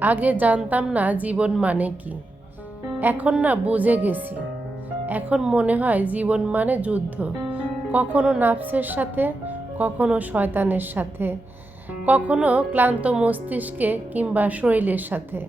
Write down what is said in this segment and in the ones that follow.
আগে জানতাম না জীবন মানে কি। এখন না বুঝে গেছি। এখন মনে হয় জীবন মানে যুদ্ধ। কখনো নাফসের সাথে, কখনো শয়তানের সাথে। কখনো ক্লান্ত মস্তিষ্কে কিংবা শরীরের সাথে।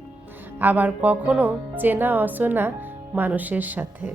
আবার কখনো চেনা অচেনা মানুষের সাথে।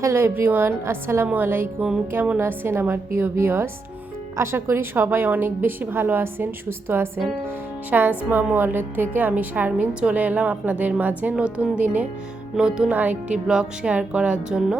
হ্যালো এভরিওয়ান, আসসালামু আলাইকুম। কেমন আছেন আমার প্রিয় বিয়স আশা করি সবাই অনেক বেশি ভালো আছেন, সুস্থ আছেন। সায়েন্স মাম ওয়ার্ল্ডের থেকে আমি শারমিন চলে এলাম আপনাদের মাঝে নতুন দিনে নতুন আরেকটি ব্লগ শেয়ার করার জন্য।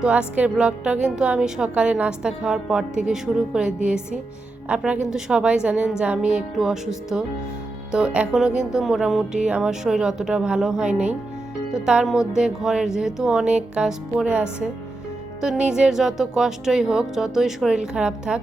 তো আজকের ব্লগটা কিন্তু আমি সকালে নাস্তা খাওয়ার পর থেকে শুরু করে দিয়েছি। আপনারা কিন্তু সবাই জানেন যে আমি একটু অসুস্থ। তো এখনও কিন্তু মোটামুটি আমার শরীর অতটা ভালো হয় নাই। তো তার মধ্যে ঘরের যেহেতু অনেক কাজ পড়ে আছে তো নিজের যত কষ্টই হোক, যতই শরীর খারাপ থাক,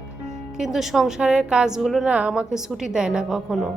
কিন্তু সংসারের কাজগুলো না আমাকে ছুটি দেয় না কখনো।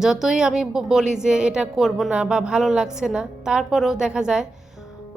যতই আমি বলি যে এটা করব না বা ভালো লাগছে না, তারপরেও দেখা যায়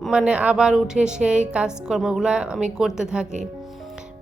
মানে আবার উঠে সেই কাজকর্মগুলো আমি করতে থাকি।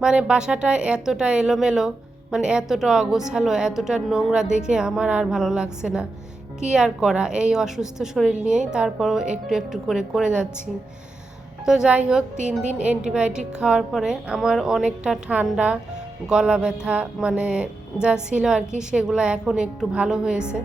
মানে বাসাটা এতটা এলোমেলো মানে এতটা অগোছালো, এতটা নোংরা দেখে আমার আর ভালো লাগছে না। কি আর করা? এই অসুস্থ শরীর নিয়েই তারপরও একটু একটু করে করে যাচ্ছি। তো যাই হোক, তিন দিন অ্যান্টিবায়োটিক খাওয়ার পরে আমার অনেকটা ঠান্ডা, গলা ব্যথা মানে যা ছিল আর কি, সেগুলো এখন একটু ভালো হয়েছে।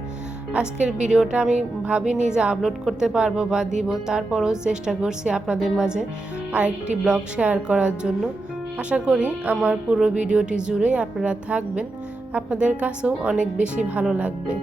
আজকের ভিডিওটা আমি ভাবিনি যে আপলোড করতে পারব বা দিব, তারপরেও চেষ্টা করছি আপনাদের মাঝে আরেকটি ব্লগ শেয়ার করার জন্য। আশা করি আমার পুরো ভিডিওটি জুড়েই আপনারা থাকবেন। আপনাদের কাছেও অনেক বেশি ভালো লাগবে।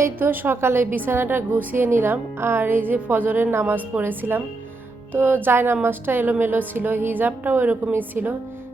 এই তো সকালে বিছানাটা গুছিয়ে নিলাম, আর এই যে ফজরের নামাজ পড়েছিলাম। তো জায় নামাজটা এলোমেলো ছিল, হিজাবটাও এরকমই ছিল,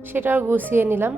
সেটাও গুছিয়ে নিলাম।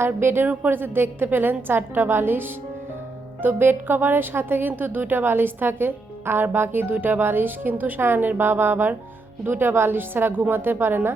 আর বেডের উপরে যে দেখতে পেলেন চারটা বালিশ, তো বেড কভারের সাথে কিন্তু দুইটা বালিশ থাকে, আর বাকি দুইটা বালিশ কিন্তু সায়ানের বাবা আবার দুইটা বালিশ ছাড়া ঘুমাতে পারে না।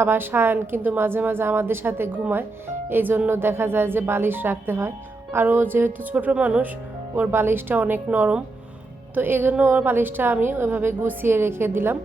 আবার সায়ান কিন্তু মাঝে মাঝে আমাদের সাথে ঘুমায় এই জন্য দেখা যায় যে বালিশ রাখতে হয়। আর ও যেহেতু ছোট মানুষ ওর বালিশটা অনেক নরম। তো এই জন্য ওর বালিশটা আমি ওইভাবে গুছিয়ে রেখে দিলাম।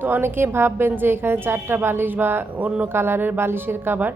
তো অনেকেই ভাববেন যে এখানে চারটা বালিশ বা অন্য কালারের বালিশের কাবার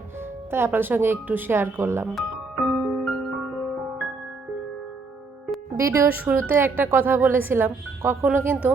তাই আপনাদের সঙ্গে একটু শেয়ার করলাম। ভিডিওর শুরুতে একটা কথা বলেছিলাম, কখনো কিন্তু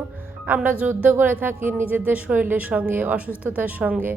আমরা যুদ্ধ করে থাকি নিজেদের শরীরের সঙ্গে, অসুস্থতার সঙ্গে।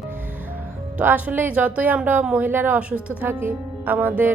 তো আসলে যতই আমরা মহিলারা অসুস্থ থাকি, আমাদের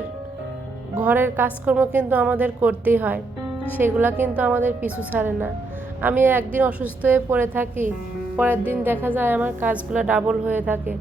ঘরের কাজকর্ম কিন্তু আমাদের করতেই হয়। সেগুলা কিন্তু আমাদের পিছু ছাড়ে না। আমি একদিন অসুস্থ হয়ে পড়ে থাকি, পরের দিন দেখা যায় আমার কাজগুলো ডাবল হয়ে থাকে।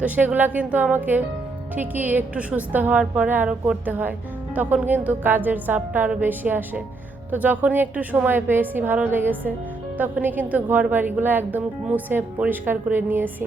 তো সেগুলা কিন্তু আমাকে ঠিকই একটু সুস্থ হওয়ার পরে আরও করতে হয়। তখন কিন্তু কাজের চাপটা আরও বেশি আসে। তো যখনই একটু সময় পেয়েছি, ভালো লেগেছে, তখনই কিন্তু ঘর বাড়িগুলো একদম মুছে পরিষ্কার করে নিয়েছি।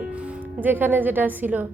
যেখানে যেটা ছিল,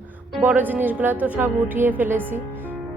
বড় জিনিসগুলো তো সব উঠিয়ে ফেলেছি।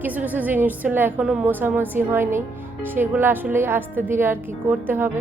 কিছু কিছু জিনিস ছিল এখনও মোছামাছি হয়নি, সেগুলো আসলে আস্তে ধীরে আর কি করতে হবে।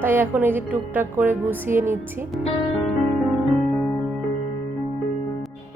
তাই এখন এই যে টুকটাক করে গুছিয়ে নিচ্ছি।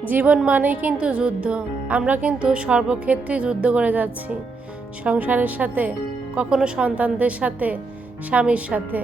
জীবন মানেই কিন্তু যুদ্ধ। আমরা কিন্তু সর্বক্ষেত্রে যুদ্ধ করে যাচ্ছি। সংসারের সাথে, কখনো সন্তানদের সাথে, স্বামীর সাথে,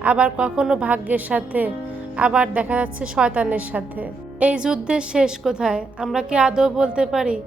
আবার কখনো ভাগ্যের সাথে, আবার দেখা যাচ্ছে শয়তানের সাথে। এই যুদ্ধের শেষ কোথায়? আমরা কি আদৌ বলতে পারি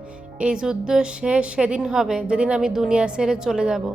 এই যুদ্ধ শেষ সেদিন হবে, যেদিন আমি দুনিয়া ছেড়ে চলে যাব।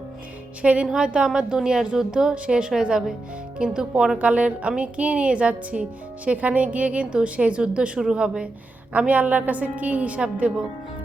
সেদিন হয়তো আমার দুনিয়ার যুদ্ধ শেষ হয়ে যাবে, কিন্তু পরকালের আমি কি নিয়ে যাচ্ছি? সেখানে গিয়ে কিন্তু সেই যুদ্ধ শুরু হবে। আমি আল্লাহর কাছে কি হিসাব দেব?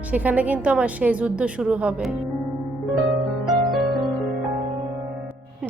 সেখানে কিন্তু আমার সেই যুদ্ধ শুরু হবে।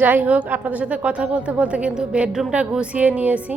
যাই হোক, আপনাদের সাথে কথা বলতে বলতে কিন্তু বেডরুমটা গুছিয়ে নিয়েছি।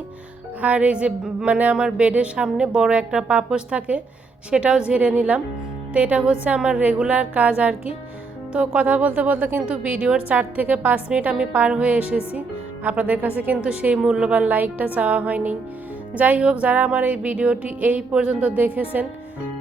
আর এই যে মানে আমার বেডের সামনে বড় একটা পাপোশ থাকে, সেটাও ঝেড়ে নিলাম। তো এটা হচ্ছে আমার রেগুলার কাজ আর কি। তো কথা বলতে বলতে কিন্তু ভিডিওর চার থেকে পাঁচ মিনিট আমি পার হয়ে এসেছি। আপনাদের কাছে কিন্তু সেই মূল্যবান লাইকটা চাওয়া হয়নি। যাই হোক, যারা আমার এই ভিডিওটি এই পর্যন্ত দেখেছেন,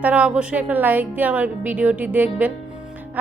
তারা অবশ্যই একটা লাইক দিয়ে আমার ভিডিওটি দেখবেন।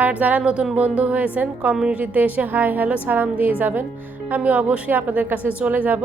আর যারা নতুন বন্ধু হয়েছেন কমিউনিটিতে এসে হাই হ্যালো সালাম দিয়ে যাবেন, আমি অবশ্যই আপনাদের কাছে চলে যাব।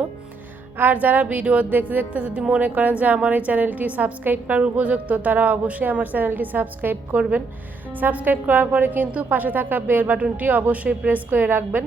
আর যারা ভিডিও দেখতে দেখতে যদি মনে করেন যে আমার এই চ্যানেলটি সাবস্ক্রাইব করার উপযুক্ত, তারা অবশ্যই আমার চ্যানেলটি সাবস্ক্রাইব করবেন। সাবস্ক্রাইব করার পরে কিন্তু পাশে থাকা বেল বাটনটি অবশ্যই প্রেস করে রাখবেন,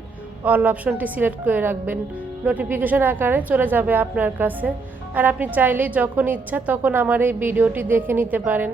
অল অপশনটি সিলেক্ট করে রাখবেন। নোটিফিকেশান আকারে চলে যাবে আপনার কাছে। আর আপনি চাইলেই যখন ইচ্ছা তখন আমার এই ভিডিওটি দেখে নিতে পারেন।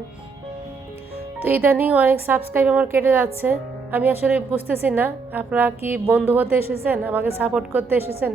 তো ইদানিং অনেক সাবস্ক্রাইব আমার কেটে যাচ্ছে। আমি আসলে বুঝতেছি না, আপনারা কি বন্ধু হতে এসেছেন? আমাকে সাপোর্ট করতে এসেছেন?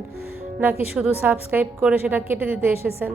নাকি শুধু সাবস্ক্রাইব করে সেটা কেটে দিতে এসেছেন?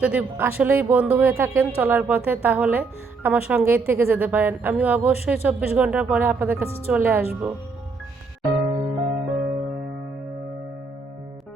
যদি আসলেই বন্ধু হয়ে থাকেন চলার পথে, তাহলে আমার সঙ্গেই থেকে যেতে পারেন। আমি অবশ্যই চব্বিশ ঘণ্টার পরে আপনাদের কাছে চলে আসব।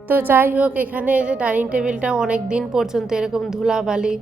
তো যাই হোক, এখানে যে ডাইনিং টেবিলটা অনেক দিন পর্যন্ত এরকম ধুলাবালি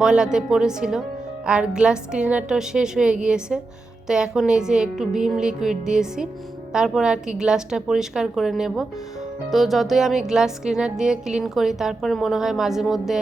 ময়লাতে পড়েছিল আর গ্লাস ক্লিনারটাও শেষ হয়ে গিয়েছে। তো এখন এই যে একটু ভীম লিকুইড দিয়েছি, তারপর আর কি গ্লাসটা পরিষ্কার করে নেব। তো যতই আমি গ্লাস ক্লিনার দিয়ে ক্লিন করি, তারপরে মনে হয় মাঝে মধ্যে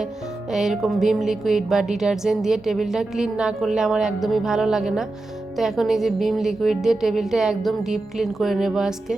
এরকম ভিম লিকুইড বা ডিটারজেন্ট দিয়ে টেবিলটা ক্লিন না করলে আমার একদমই ভালো লাগে না। তো এখন এই যে ভিম লিকুইড দিয়ে টেবিলটা একদম ডিপ ক্লিন করে নেব আজকে।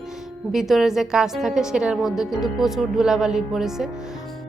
ভিতরে যে কাজ থাকে, সেটার মধ্যে কিন্তু প্রচুর ধুলাবালি পড়েছে।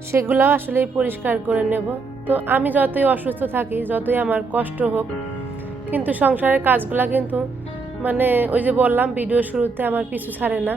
সেগুলোও আসলে পরিষ্কার করে নেব। তো আমি যতই অসুস্থ থাকি, যতই আমার কষ্ট হোক, কিন্তু সংসারের কাজগুলো কিন্তু মানে ওই যে বললাম ভিডিও শুরুতে আমার পিছু ছাড়ে না।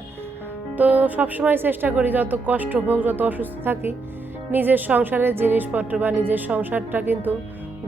তো সবসময় চেষ্টা করি যত কষ্ট হোক, যত অসুস্থ থাকি, নিজের সংসারের জিনিসপত্র বা নিজের সংসারটা কিন্তু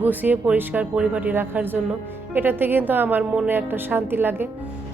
গুছিয়ে পরিষ্কার পরিপাটি রাখার জন্য। এটাতে কিন্তু আমার মনে একটা শান্তি লাগে।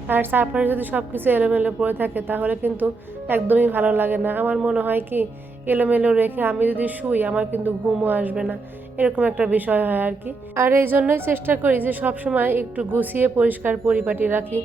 আর চারপাশে যদি সব কিছু এলোমেলো পড়ে থাকে, তাহলে কিন্তু একদমই ভালো লাগে না। আমার মনে হয় কি, এলোমেলো রেখে আমি যদি শুই, আমার কিন্তু ঘুমও আসবে না। এরকম একটা বিষয় হয় আর কি। আর এই জন্যই চেষ্টা করি যে সব সময় একটু গুছিয়ে পরিষ্কার পরিপাটি রাখি,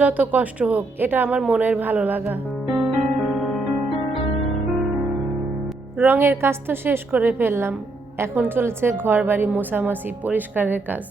যত কষ্ট হোক, এটা আমার মনের ভালো লাগা। রঙের কাজ তো শেষ করে ফেললাম, এখন চলছে ঘর বাড়ি মোছামাছি পরিষ্কারের কাজ।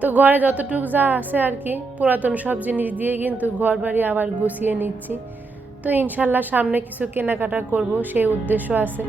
তো ঘরে যতটুকু যা আছে আর কি, পুরাতন সব জিনিস দিয়ে কিন্তু ঘর বাড়ি আবার গুছিয়ে নিচ্ছি। তো ইনশাল্লাহ সামনে কিছু কেনাকাটা করব, সেই উদ্দেশ্য আছে।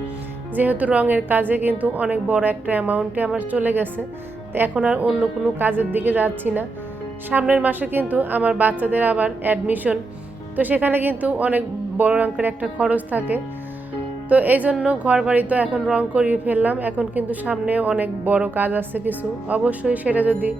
যেহেতু রঙের কাজে কিন্তু অনেক বড় একটা অ্যামাউন্টে আমার চলে গেছে। তো এখন আর অন্য কোনো কাজের দিকে যাচ্ছি না। সামনের মাসে কিন্তু আমার বাচ্চাদের আবার অ্যাডমিশন তো সেখানে কিন্তু অনেক বড় অঙ্কের একটা খরচ থাকে। তো এই জন্য ঘর বাড়ি তো এখন রং করিয়ে ফেললাম। এখন কিন্তু সামনে অনেক বড় কাজ আছে কিছু। অবশ্যই সেটা যদি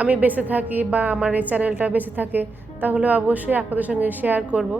আমি বেঁচে থাকি বা আমার এই চ্যানেলটা বেঁচে থাকে, তাহলে অবশ্যই আপনাদের সঙ্গে শেয়ার করব।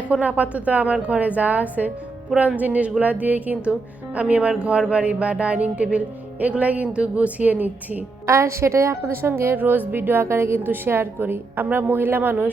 এখন আপাতত আমার ঘরে যা আছে পুরান জিনিসগুলা দিয়েই কিন্তু আমি আমার ঘর বাড়ি বা ডাইনিং টেবিল এগুলাই কিন্তু গুছিয়ে নিচ্ছি। আর সেটাই আপনাদের সঙ্গে রোজ ভিডিও আকারে কিন্তু শেয়ার করি। আমরা মহিলা মানুষ,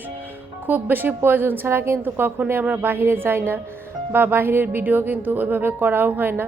খুব বেশি প্রয়োজন ছাড়া কিন্তু কখনোই আমরা বাহিরে যাই না বা বাহিরের ভিডিও কিন্তু ওইভাবে করাও হয় না।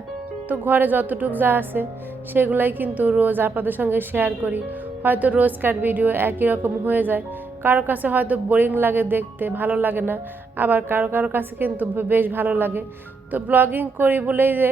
তো ঘরে যতটুক যা আছে সেগুলাই কিন্তু রোজ আপনাদের সঙ্গে শেয়ার করি। হয়তো রোজকার ভিডিও একই রকম হয়ে যায়। কারও কাছে হয়তো বোরিং লাগে দেখতে, ভালো লাগে না। আবার কারও কারও কাছে কিন্তু বেশ ভালো লাগে। তো ব্লগিং করি বলেই যে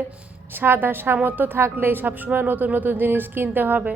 সাদা সামর্থ্য থাকলেই সবসময় নতুন নতুন জিনিস কিনতে হবে,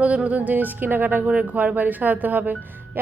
নতুন নতুন জিনিস কেনাকাটা করে ঘর বাড়ি সাজাতে হবে,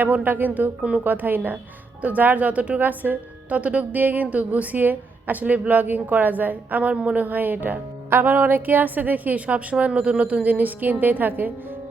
এমনটা কিন্তু কোনো কথাই না। তো যার যতটুকু আছে ততটুক দিয়ে কিন্তু গুছিয়ে আসলে ব্লগিং করা যায়, আমার মনে হয় এটা। আবার অনেকে আছে দেখি সবসময় নতুন নতুন জিনিস কিনতেই থাকে,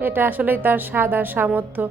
এটা আসলেই তার আর সামর্থ্য।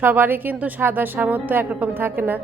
সবারই কিন্তু আর সামর্থ্য একরকম থাকে না,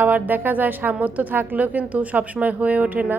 আবার দেখা যায় সামর্থ্য থাকলেও কিন্তু সবসময় হয়ে ওঠে না।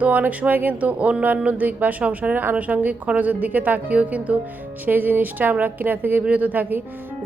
তো অনেক সময় কিন্তু অন্যান্য দিক বা সংসারের আনুষঙ্গিক খরচের দিকে তাকিয়েও কিন্তু সেই জিনিসটা আমরা কিনা থেকে বিরত থাকি,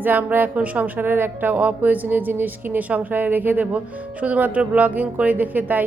যে আমরা এখন সংসারের একটা অপ্রয়োজনীয় জিনিস কিনে সংসারে রেখে দেব। শুধুমাত্র ব্লগিং করে দেখে তাই,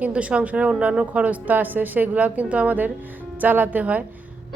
কিন্তু সংসারের অন্যান্য খরচ তো আছে, সেগুলোও কিন্তু আমাদের চালাতে হয়।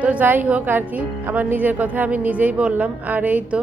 তো যাই হোক আর কি, আমার নিজের কথা আমি নিজেই বললাম। আর এই তো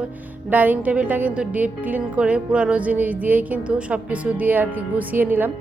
ডাইনিং টেবিলটা কিন্তু ডিপ ক্লিন করে পুরানো জিনিস দিয়েই কিন্তু সব কিছু দিয়ে আর কি গুছিয়ে নিলাম।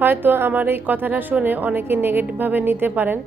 হয়তো আমার এই কথাটা শুনে অনেকে নেগেটিভভাবে নিতে পারেন।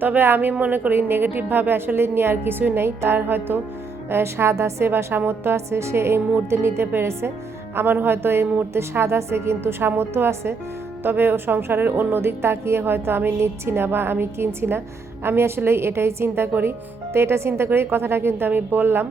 তবে আমি মনে করি নেগেটিভভাবে আসলে নেওয়ার কিছুই নেই। তার হয়তো স্বাদ আছে বা সামর্থ্য আছে, সে এই মুহূর্তে নিতে পেরেছে। আমার হয়তো এই মুহূর্তে স্বাদ আছে কিন্তু সামর্থ্য আছে। তবে সংসারের অন্য দিক তাকিয়ে হয়তো আমি নিচ্ছি না বা আমি কিনছি না। আমি আসলে এটাই চিন্তা করি। তো এটা চিন্তা করেই কথাটা কিন্তু আমি বললাম।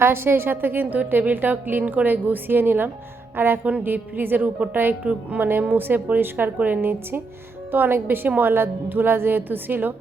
আর সেই সাথে কিন্তু টেবিলটাও ক্লিন করে গুছিয়ে নিলাম। আর এখন ডিপ ফ্রিজের উপরটা একটু মানে মুছে পরিষ্কার করে নিচ্ছি। তো অনেক বেশি ময়লা ধুলা যেহেতু ছিল।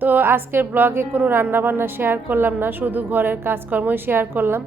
তো আজকের ব্লগে কোনো রান্নাবান্না শেয়ার করলাম না, শুধু ঘরের কাজকর্মই শেয়ার করলাম।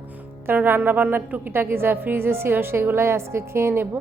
কারণ রান্নাবান্নার টুকিটাকি যা ফ্রিজে ছিল সেগুলাই আজকে খেয়ে নেব।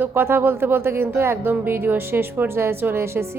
তো কথা বলতে বলতে কিন্তু একদম ভিডিও শেষ পর্যায়ে চলে এসেছি।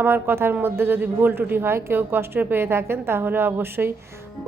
আমার কথার মধ্যে যদি ভুল টুটি হয়, কেউ কষ্ট পেয়ে থাকেন, তাহলে অবশ্যই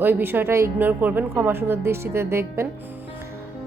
ওই বিষয়টা ইগনোর করবেন, ক্ষমা সুন্দর দৃষ্টিতে দেখবেন।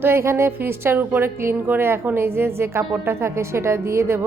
তো এখানে ফ্রিজটার উপরে ক্লিন করে এখন এই যে যে কাপড়টা থাকে সেটা দিয়ে দেব।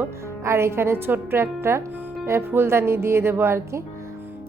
আর এখানে ছোট্ট একটা ফুলদানি দিয়ে দেব আর কি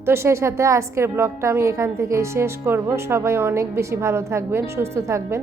তো সেই সাথে আজকের ব্লগটা আমি এখান থেকেই শেষ করব। সবাই অনেক বেশি ভালো থাকবেন, সুস্থ থাকবেন।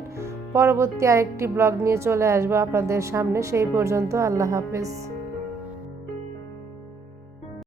পরবর্তী আরেকটি ব্লগ নিয়ে চলে আসব আপনাদের সামনে সেই পর্যন্ত আল্লাহ হাফেজ।